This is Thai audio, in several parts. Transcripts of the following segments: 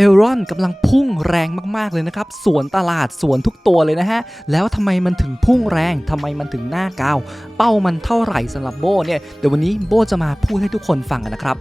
เอลรอนกำลังพุ่งแรงมากๆเลยนะครับสวนตลาดสวนทุกตัวเลยนะฮะ แล้วทำไมมันถึงพุ่งแรงทำไมมันถึงหน้ากาว เป้ามันเท่าไหร่สำหรับโบเนี่ย เดี๋ยววันนี้โบจะมาพูดให้ทุกคนฟังกันนะครับ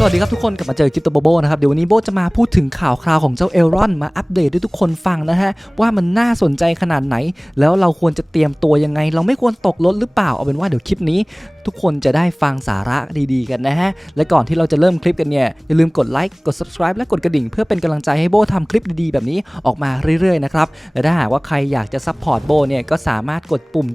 สวัสดีครับทุกคนกลับมาเจอคลิปตัวโบโบนะครับ เดี๋ยววันนี้โบจะมาพูดถึงข่าวคราวของเจ้าเอลรอนมาอัปเดตให้ทุกคนฟังนะฮะ ว่ามันน่าสนใจขนาดไหน แล้วเราควรจะเตรียมตัวยังไง เราไม่ควรตกรถหรือเปล่าเอาเป็นว่าเดี๋ยวคลิปนี้ทุกคนจะได้ฟังสาระดีๆกันนะฮะ และก่อนที่เราจะเริ่มคลิปกันเนี่ย อย่าลืมกดไลค์กด subscribe และกดกระดิ่ง เพื่อเป็นกำลังใจให้โบทำคลิปดีๆ แบบนี้ออกมาเรื่อยๆนะครับและถ้าหากว่าใครอยากจะซัพพอร์ตโบเนี่ยก็สามารถกดปุ่ม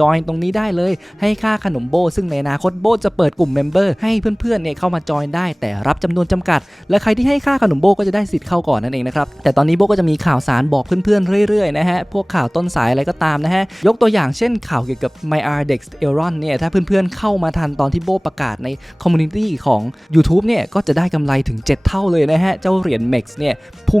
จอยตรงนี้ได้เลย ให้ค่าขนมโบซึ่งในอนาคตโบจะเปิดกลุ่มเมมเบอร์ให้เพื่อนๆเนี่ยเข้ามาจอยได้แต่รับจำนวนจำกัด และใครที่ให้ค่าขนมโบก็จะได้สิทธิ์เข้าก่อนนั่นเองนะครับแต่ตอนนี้โบก็จะมีข่าวสารบอกเพื่อนๆเรื่อยๆนะฮะพวกข่าวต้นสายอะไรก็ตามนะฮะยกตัวอย่างเช่นข่าวเกี่ยวกับ My R Dex Elron เนี่ยถ้าเพื่อนๆเข้ามาทันตอนที่โบประกาศในคอมมูนิตี้ของ YouTube เนี่ยก็จะได้กำไรถึง 7 เท่าเลยนะฮะเจ้าเหรียญ MEX เนี่ยพุ่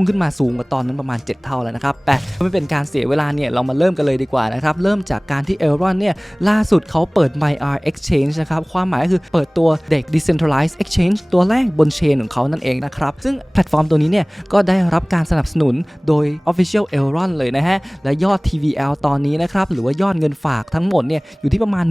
งขึ้นมาสูงกว่าตอนนั้นประมาณ 7 เท่าแล้วนะครับแต่ไม่เป็นการเสียเวลาเนี่ยเรามาเริ่มกันเลยดีกว่านะครับเริ่มจากการที่ Elron เนี่ยล่าสุดเขาเปิด MyR Exchange นะครับความหมายก็คือเปิดตัวเด็ก Decentralized Exchange ตัวแรกบนเชนของเขานั่นเองนะครับ ซึ่งแพลตฟอร์มตัวนี้เนี่ยก็ได้รับการสนับสนุนโดย Official Elron เลยนะฮะ และยอด TVL ตอนนี้นะครับ หรือว่ายอดเงินฝากทั้งหมดเนี่ยอยู่ที่ประมาณ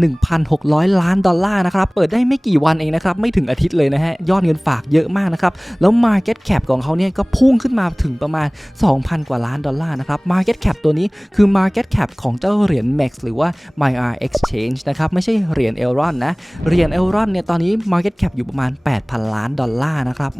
1,600 ล้านดอลลาร์นะครับ เปิดได้ไม่กี่วันเองนะครับ ไม่ถึงอาทิตย์เลยนะฮะ ยอดเงินฝากเยอะมากนะครับ แล้ว Market Cap ของเขาเนี่ยก็พุ่งขึ้นมาถึงประมาณ 2,000 กว่าล้านดอลลาร์นะครับ Market Cap ตัวนี้คือ Market Cap ของเจ้าเหรียญ MEX หรือว่า MyR Exchange นะครับไม่ใช่เหรียญ Elron นะเหรียญ Elron เนี่ยตอนนี้ Market Cap อยู่ประมาณ 8,000 ล้านดอลลาร์นะครับ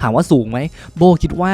ถามว่าสูงไหมโบคิดว่า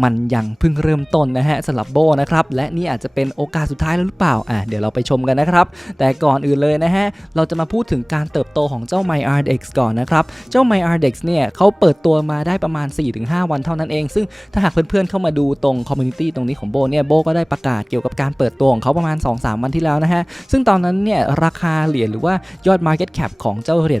มันยังเพิ่งเริ่มต้นนะฮะสำหรับโบนะครับและนี่อาจจะเป็นโอกาสสุดท้ายแล้วหรือเปล่าอะเดี๋ยวเราไปชมกันนะครับ แต่ก่อนอื่นเลยนะฮะเราจะมาพูดถึงการเติบโตของเจ้า MyRDX ก่อนนะครับเจ้า MyRDX เนี่ยเขาเปิดตัวมาได้ประมาณ 4-5 วันเท่านั้นเอง ซึ่งถ้าหากเพื่อนๆเข้ามาดูตรงคอมมูนิตี้ตรงนี้ของโบเนี่ยโบก็ได้ประกาศเกี่ยวกับการเปิดตัวของเขาประมาณ 2-3 วันที่แล้วนะฮะซึ่งตอนนั้นเนี่ยราคาเหรียญหรือว่ายอด Market Cap ของเจ้าเหรีย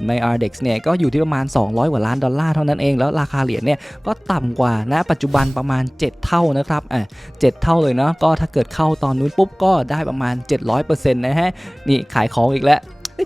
ญ MyRDX เนี่ยก็อยู่ที่ประมาณ 200กว่าล้านดอลลาร์เท่านั้นเอง แล้วราคาเหรียญเนี่ยก็ต่ำกว่าณปัจจุบันประมาณ 7 เท่านะครับอะเเท่าเลยเนาะก็ถ้าเกิดเข้าตอนนู้นปุ๊บก็ได้ประมาณ 700%นะฮะนี่ขายของอีกแล้ว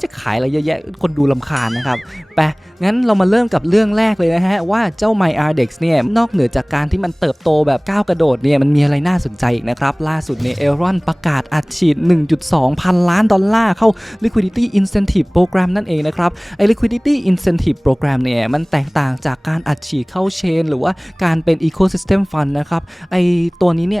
จะขายอะไรเยอะแยะคนดูลำคาญนะครับไปงั้นเรามาเริ่มกับเรื่องแรกเลยนะฮะ ว่าเจ้า MyRDX เนี่ย นอกเหนือจากการที่มันเติบโตแบบก้าวกระโดดเนี่ย มันมีอะไรน่าสนใจอีกนะครับ ล่าสุดเนี่ยเอรอนประกาศอัดฉีด 1.2 พันล้านดอลลาร์เข้า Liquidity Incentive Program นั่นเองนะครับ ไอ้ Liquidity Incentive Program เนี่ย มันแตกต่างจากการอัดฉีดเข้าเชน หรือว่าการเป็น Ecosystem Fund นะครับไอ้ตัวนี้เนี่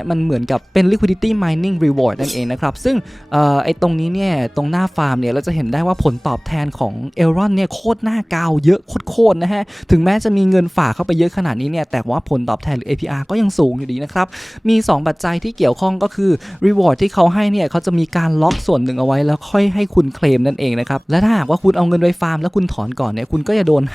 ยมันเหมือนกับเป็น Liquidity Mining Reward นั่นเองนะครับซึ่งเอ่อไอตรงนี้เนี่ยตรงหน้าฟาร์มเนี่ยเราจะเห็นได้ว่าผลตอบแทนของเอลรอนเนี่ยโคตรหน้ากาวเยอะโคตรๆนะฮะ ถึงแม้จะมีเงินฝากเข้าไปเยอะขนาดนี้เนี่ยแต่ว่าผลตอบแทนหรือ APR ก็ยังสูงอยู่ดีนะครับ มี 2 ปัจจัยที่เกี่ยวข้องก็คือ Reward ที่เขาให้เนี่ยเขาจะมีการล็อกส่วนหนึ่งเอาไว้แล้วค่อยให้คุณเคลมนั่นเองนะครับ และถ้าหากว่าคุณเอาเงินไปฟาร์มแล้วคุณถอนก่อนเนี่ยคุณก็จะโดน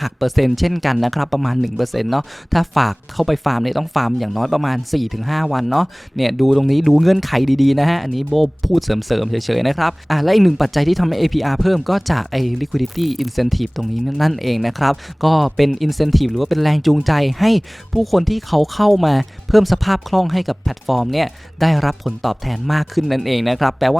หักเปอร์เซ็นต์เช่นกันนะครับประมาณ1%เนาะถ้าฝากเข้าไปฟาร์มเนี่ยต้องฟาร์มอย่างน้อยประมาณ 4-5 วันเนาะเนี่ยดูตรงนี้ดูเงื่อนไขดีๆนะฮะอันนี้โบพูดเสริมๆเฉยๆนะครับอะและอีกหนึ่งปัจจัยที่ทำให้ APR เพิ่มก็จากไอ้ liquidity incentive ตรงนี้นั่นเองนะครับ ก็เป็น incentive หรือว่าเป็นแรงจูงใจให้ผู้คนที่เขาเข้ามาเพิ่มสภาพคล่องให้กับแพลตฟอร์มเนี่ยได้รับผลตอบแทนมากขึ้นนั่นเองนะครับ แปลว่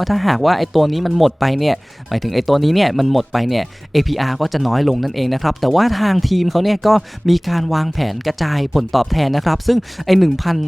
าถ้าหากว่าไอ้ตัวนี้มันหมดไปเนี่ยหมายถึงไอ้ตัวนี้เนี่ยมันหมดไปเนี่ย APR ก็จะน้อยลงนั่นเองนะครับ แต่ว่าทางทีมเขาเนี่ยก็มีการวางแผนกระจายผลตอบแทนนะครับ ซึ่งไอ้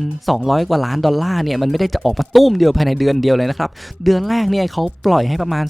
1,200 กว่าล้านดอลลาร์เนี่ยมันไม่ได้จะออกมาตุ้มเดียวภายในเดือนเดียวเลยนะครับ เดือนแรกเนี่ยเขาปล่อยให้ประมาณ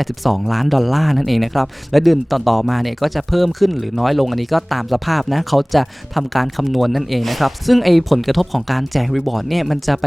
282 ล้านดอลลาร์นั่นเองนะครับและเดือนต่อๆมาเนี่ยก็จะเพิ่มขึ้นหรือน้อยลงอันนี้ก็ตามสภาพนะเขาจะทำการคำนวณนั่นเองนะครับซึ่งไอ้ผลกระทบของการแจกรีบอร์ดเนี่ยมันจะไป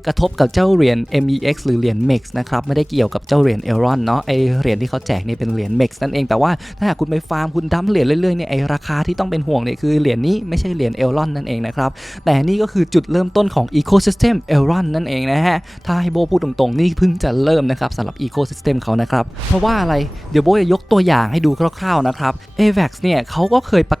กระทบกับเจ้าเหรียญ MEX หรือเหรียญ MEX นะครับไม่ได้เกี่ยวกับเจ้าเหรียญ Elron เนาะไอเหรียญที่เขาแจกเนี่ยเป็นเหรียญ MEX นั่นเองแต่ว่าถ้าหากคุณไปฟาร์มคุณดั้มเหรียญเรื่อยๆเนี่ยไอราคาที่ต้องเป็นห่วงเนี่ยคือเหรียญนี้ไม่ใช่เหรียญ Elron นั่นเองนะครับแต่นี่ก็คือจุดเริ่มต้นของ Ecosystem Elron นั่นเองนะฮะถ้าให้โบพูดตรงๆนี่เพิ่งจะเริ่มนะครับสำหรับ Ecosystem เขานะครับเพราะว่าอะไรเดี๋ยวโบจะยกตัวอย่างให้ดูคร่าวๆนะครับ AVAX เนี่ยเขาก็เคยประ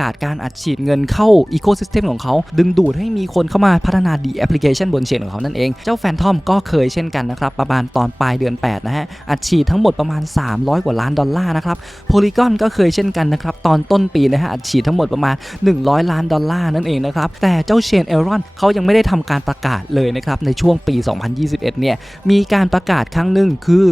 กาศการอัดฉีดเงินเข้า Ecosystem ของเขา ดึงดูดให้มีคนเข้ามาพัฒนาดีแอปพลิเคชันบนเชนของเขานั่นเอง เจ้า Phantom ก็เคยเช่นกันนะครับ ประมาณตอนปลายเดือน 8 นะฮะ อัดฉีดทั้งหมดประมาณ 300 กว่าล้านดอลลาร์นะครับ Polygon ก็เคยเช่นกันนะครับ ตอนต้นปีนะฮะ อัดฉีดทั้งหมดประมาณ 100 ล้านดอลลาร์นั่นเองนะครับ แต่เจ้าเชนเอรอนเขายังไม่ได้ทำการประกาศเลยนะครับในช่วงปี 2021 เนี่ยมีการประกาศครั้งหนึ่งคือ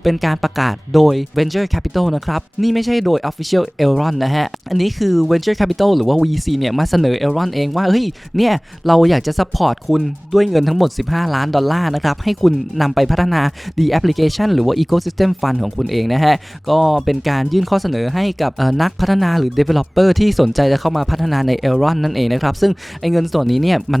เป็นการประกาศโดย Venture Capital นะครับ นี่ไม่ใช่โดย Official Elron นะฮะ อันนี้คือ Venture Capital หรือว่า VC เนี่ยมาเสนอ Elron เองว่า เฮ้ย เนี่ย เราอยากจะ support คุณด้วยเงินทั้งหมด 15 ล้านดอลลาร์นะครับ ให้คุณนำไปพัฒนา The Application หรือว่า Ecosystem Fund ของคุณเองนะฮะ ก็เป็นการยื่นข้อเสนอให้กับนักพัฒนาหรือ Developer ที่สนใจจะเข้ามาพัฒนาใน Elron นั่นเองนะครับ ซึ่งไอ้เงินส่วนนี้เนี่ยมัน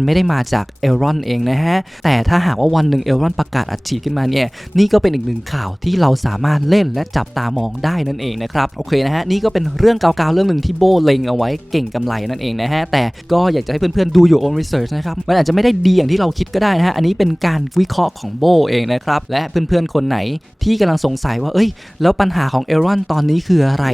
ไม่ได้มาจาก Elron เองนะฮะ แต่ถ้าหากว่าวันหนึ่ง Elron ประกาศอัดฉีดขึ้นมาเนี่ย นี่ก็เป็นอีกหนึ่งข่าวที่เราสามารถเล่นและจับตามองได้นั่นเองนะครับโอเคนะฮะนี่ก็เป็นเรื่องเก่าๆเรื่องหนึ่งที่โบเล็งเอาไว้เก่งกำไรนั่นเองนะฮะแต่ก็อยากจะให้เพื่อนๆดู your own research นะครับมันอาจจะไม่ได้ดีอย่างที่เราคิดก็ได้นะฮะอันนี้เป็นการวิเคราะห์ของโบเองนะครับและเพื่อนๆคนไหนที่กำลังสงสัยว่าเอ้ย แล้วปัญหาของเอรอนตอนนี้คืออะไร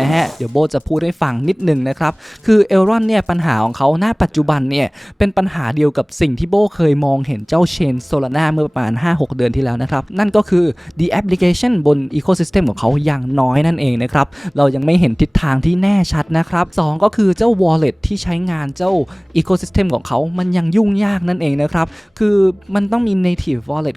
นะฮะเดี๋ยวโบจะพูดให้ฟังนิดหนึงนะครับคือเอรอนเนี่ยปัญหาของเขาหน้าปัจจุบันเนี่ยเป็นปัญหาเดียวกับสิ่งที่โบเคยมองเห็นเจ้าเชนโซลาร่าเมื่อประมาณ 5-6 เดือนที่แล้วนะครับนั่นก็คือ the application บน ecosystem ของเขาอย่างน้อยนั่น่นเองนะครับ เรายังไม่เห็นทิศทางที่แน่ชัดนะครับ 2 ก็คือเจ้า wallet ที่ใช้งานเจ้า ecosystem ของเขา มันยังยุ่งยากนั่นเองนะครับ คือมันต้องมี native wallet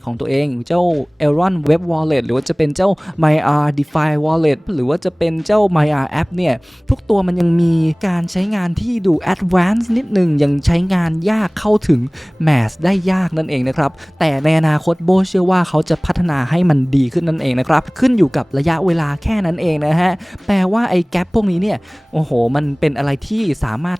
ของตัวเอง เจ้า Elron Web Wallet หรือว่าจะเป็นเจ้า MyR DeFi Wallet หรือว่าจะเป็นเจ้า MyR App เนี่ย ทุกตัวมันยังมีการใช้งานที่ดู advanced นิดหนึ่งยังใช้งานยากเข้าถึง mass ได้ยากนั่นเองนะครับ แต่ในอนาคตโบเชื่อว่าเขาจะพัฒนาให้มันดีขึ้นนั่นเองนะครับ ขึ้นอยู่กับระยะเวลาแค่นั้นเองนะฮะ แปลว่าไอ้แกลพวกนี้เนี่ย โอ้โห มันเป็นอะไรที่สามารถ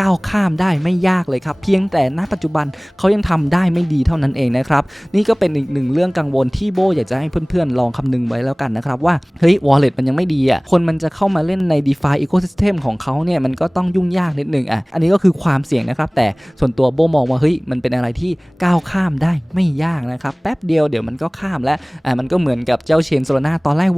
ก้าวข้ามได้ไม่ยากเลยครับ เพียงแต่ณปัจจุบันเขายังทำได้ไม่ดีเท่านั้นเองนะครับ นี่ก็เป็นอีกหนึ่งเรื่องกังวลที่โบอยากจะให้เพื่อนๆ ลองคำนึงไว้แล้วกันนะครับ ว่า เฮ้ย wallet มันยังไม่ดีอะ คนมันจะเข้ามาเล่นใน DeFi ecosystem ของเขาเนี่ย มันก็ต้องยุ่งยากนิดนึงอะ อันนี้ก็คือความเสี่ยงนะครับ แต่ส่วนตัวโบมองว่า เฮ้ย มันเป็นอะไรที่ก้าวข้ามได้ไม่ยากนะครับ แป๊บเดียวเดี๋ยวมันก็ข้ามแล้ว อ่า มันก็เหมือนกับเจ้าเชนโซลาร่าตอนแรก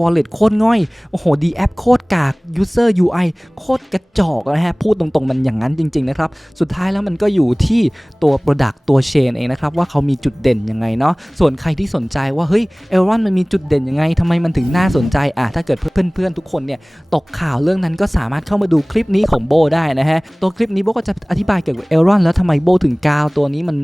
wallet โคตรง่อย โอ้โหดีแอปโคตรกาก user UI โคตรกระจอกนะฮะ พูดตรงๆ มันอย่างนั้นจริง ๆ นะครับ สุดท้ายแล้วมันก็อยู่ที่ตัว Product ตัว Chain เองนะครับ ว่าเขามีจุดเด่นยังไงเนาะส่วนใครที่สนใจว่า เฮ้ยเอลรอนมันมีจุดเด่นยังไงทำไมมันถึงน่าสนใจอะถ้าเกิดเพื่อนๆทุกคนเนี่ยตกข่าวเรื่องนั้นก็สามารถเข้ามาดูคลิปนี้ของโบได้นะฮะตัวคลิปนี้โบก็จะอธิบายเกี่ยวกับเอลรอนแล้วทำไมโบถึงกาวตัวนี้มัน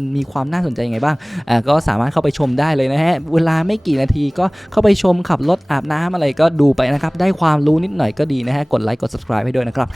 มีความน่าสนใจยังไงบ้างอ่าก็สามารถเข้าไปชมได้เลยนะฮะเวลาไม่กี่นาทีก็เข้าไปชมขับรถอาบน้ำอะไรก็ดูไปนะครับได้ความความรู้นิดหน่อยก็ดีนะฮะ กดไลค์กด subscribe ให้ด้วยนะครับ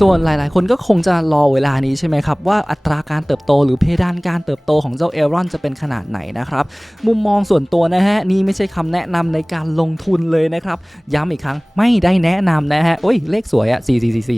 ส่วนหลายๆ คนก็คงจะรอเวลานี้ใช่ไหมครับ ว่าอัตราการเติบโตหรือเพดานการเติบโตของเจ้าเอลรอนจะเป็นขนาดไหนนะครับ มุมมองส่วนตัวนะฮะ นี่ไม่ใช่คำแนะนำในการลงทุนเลยนะครับ ย้ำอีกครั้งไม่ได้แนะนำนะฮะโอ้ยเลขสวยอะ4 4 4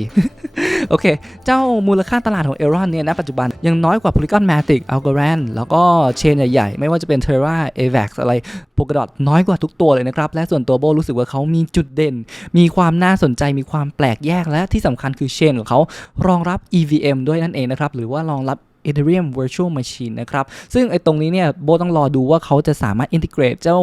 4โอเค เจ้ามูลค่าตลาดของเอรอนเนี่ยณปัจจุบันยังน้อยกว่า Polygon Matic Algorand แล้วก็เชนใหญ่ๆ ไม่ว่าจะเป็น Terra Avax อะไร Polkadot น้อยกว่าทุกตัวเลยนะครับ และส่วนตัวโบรู้สึกว่าเขามีจุดเด่น มีความน่าสนใจมีความแปลกแยกและที่สำคัญคือเชนของเขารองรับ EVM ด้วยนั่นเองนะครับ หรือว่ารองรับ Ethereum Virtual Machine นะครับ ซึ่งไอ้ตรงนี้เนี่ยโบต้องรอดูว่าเขาจะสามารถ integrate เจ้า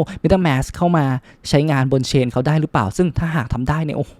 MetaMask เข้ามาใช้งานบนเชนเขาได้หรือเปล่า ซึ่งถ้าหากทำได้เนี่ย โอ้โห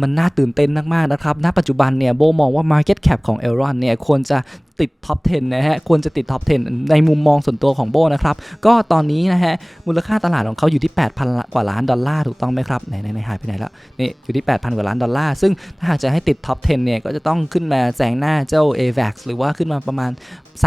มันน่าตื่นเต้นมาก ๆ นะครับ ณ ปัจจุบันเนี่ยโบมองว่า Market Cap ของ Elron เนี่ยควรจะ ติดท็อป 10 นะฮะ ควรจะติดท็อป 10 ในมุมมองส่วนตัวของโบนะครับ ก็ตอนนี้นะฮะ มูลค่าตลาดของเขาอยู่ที่ 8,000 กว่าล้านดอลลาร์ถูกต้องไหมครับไหนไหนหายไปไหนแล้ว นี่อยู่ที่ 8,000 กว่าล้านดอลลาร์ ซึ่งถ้าหากจะให้ติดท็อป 10 เนี่ย ก็จะต้องขึ้นมาแซงหน้าเจ้า AVAX หรือว่าขึ้นมาประมาณ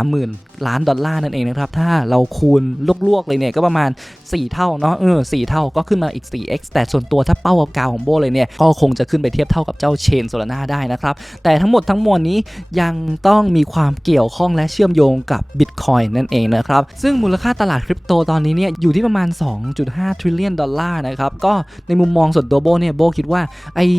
30,000 ล้านดอลลาร์นั่นเองนะครับ ถ้าเราคูณลวกๆเลยเนี่ยก็ประมาณ 4 เท่าเนาะ เออ4เท่าก็ขึ้นมาอีก 4x แต่ส่วนตัวถ้าเป้ากาวของโบเลยเนี่ย ก็คงจะขึ้นไปเทียบเท่ากับเจ้าเชนโซลาร่าได้นะครับ แต่ทั้งหมดทั้งมวลนี้ยังต้องมีความเกี่ยวข้องและเชื่อมโยงกับ Bitcoin นั่นเองนะครับ ซึ่งมูลค่าตลาดคริปโตตอนนี้เนี่ยอยู่ที่ประมาณ 2.5 trillion ดอลลาร์นะครับ ก็ในมุมมองส่วนตัวโบเนี่ยโบคิดว่าไอ้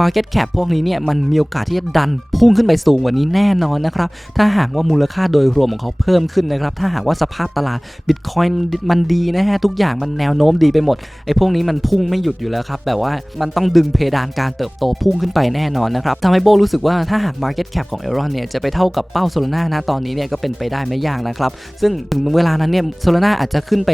market cap พวกนี้เนี่ยมันมีโอกาสที่จะดันพุ่งขึ้นไปสูงกว่านี้แน่นอนนะครับ ถ้าหากว่ามูลค่าโดยรวมของเขาเพิ่มขึ้นนะครับ ถ้าหากว่าสภาพตลาด Bitcoin มันดีนะฮะทุกอย่างมันแนวโน้มดีไปหมดไอ้พวกนี้มันพุ่งไม่หยุดอยู่แล้วครับแต่ว่ามันต้องดึงเพดานการเติบโตพุ่งขึ้นไปแน่นอนนะครับทำให้โบรู้สึกว่าถ้าหาก Market Cap ของ e r o n เนี่ยจะไปเท่ากับเป้าโซลาร่านะตอนนี้เนี่ยก็เป็นไปได้ไม่ยากนะครับ ซึ่งถึงเวลานั้นเนี่ยโซลาร่าอาจจะขึ้นไป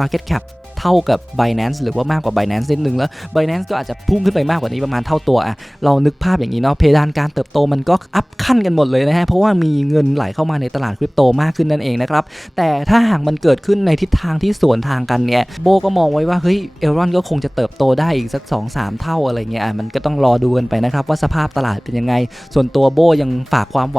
Market Cap เท่ากับ Binance หรือว่ามากกว่า Binance นิดนึงแล้ว Binance ก็อาจจะพุ่งขึ้นไปมากกว่านี้ประมาณเท่าตัวอะเรานึกภาพอย่างนี้เนาะเพดานการเติบโตมันก็อัพขั้นกันหมดเลยนะฮะเพราะว่ามีเงินไหลเข้ามาในตลาดคริปโตมากขึ้นนั่นเองนะครับแต่ถ้าหากมันเกิดขึ้นในทิศทางที่สวนทางกันเนี่ยโบก็มองไว้ว่าเฮ้ยเอลรอนก็คงจะเติบโตได้อีกสัก 2-3 เท่าอะไรเงี้ยมันก็ต้องรอดูกันไปนะครับว่าสภาพตลาดเป็นยังไง ส่วนตัวโบยังฝากความห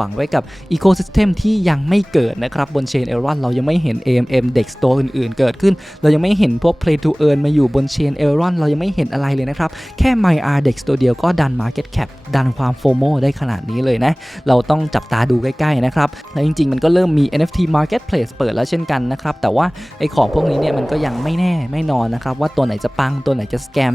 วังไว้กับอีโค y ิสเ m มที่ยังไม่เกิดนะครับบนเชนเอลรอนเรายังไม่เห็น AMM DEX ตัวอื่นๆ เกิดขึ้น เรายังไม่เห็นพวกวก Play to Earn มาอยู่บนเชนเอรอนเรายังไม่เห็นอะไรเลยนะครับ แค่ MyRDEX ตัวเดียวก็ดัน Market Cap ดันความ FOMO ได้ขนาดนี้เลยนะ เราต้องจับตาดูใกล้ๆนะครับ และจริงๆ มันก็เริ่มมี NFT Marketplace เปิดแล้วเช่นกันนะครับ แต่ว่าไอ้ของพวกนี้เนี่ยมันก็ยังไม่แน่ไม่นอนนะครับ ว่าตัวไหนจะปังตัวไหนจะสแกม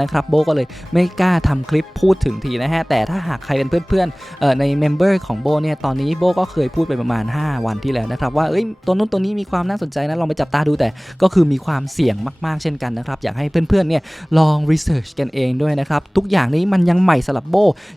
นะครับโบก็เลยไม่กล้าทำคลิปพูดถึงทีนะฮะแต่ถ้าหากใครเป็นเพื่อนๆในเมมเบอร์ของโบเนี่ยตอนนี้โบก็เคยพูดไปประมาณ 5 วันที่แล้วนะครับว่าเอ้ยตัวนู้นตัวนี้มีความน่าสนใจนะลองไปจับตาดูแต่ก็คือมีความเสี่ยงมากๆเช่นกันนะครับ อยากให้เพื่อนๆเนี่ยลองรีเสิร์ชกันเองด้วยนะครับ ทุกอย่างนี้มันยังใหม่สำหรับโบ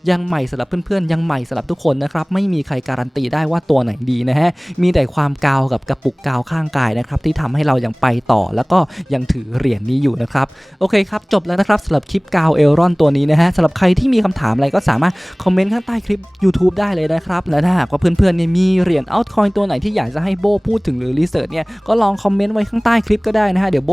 ยังใหม่สำหรับเพื่อนๆ ยังใหม่สำหรับทุกคนนะครับ ไม่มีใครการันตีได้ว่าตัวไหนดีนะฮะ มีแต่ความกาวกับกระปุกกาวข้างกายนะครับ ที่ทำให้เรายังไปต่อแล้วก็ยังถือเหรียญนี้อยู่นะครับ โอเคครับ จบแล้วนะครับสำหรับคลิปกาวเอลรอนตัวนี้นะฮะสำหรับใครที่มีคำถามอะไรก็สามารถคอมเมนต์ข้างใต้คลิป YouTube ได้เลยนะครับและถ้าหากว่าเพื่อนๆเนี่ยมีเหรียญอัลคอยตัวไหนที่อยากจะให้โบพูดถึงหรือรีเสิร์ชเนี่ยก็ลองคอมเมนต์ไว้ข้างใต้คลิปก็ได้นะฮะเดี๋ยวโบ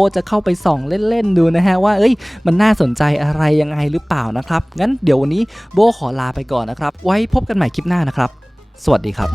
จะเข้าไปส่องเล่นๆดูนะฮะว่าเอ้ยมันน่าสนใจอะไรยังไงหรือเปล่านะครับงั้นเดี๋ยววันนี้โบขอลาไปก่อนนะครับ ไว้พบกันใหม่คลิปหน้านะครับ สวัสดีครับ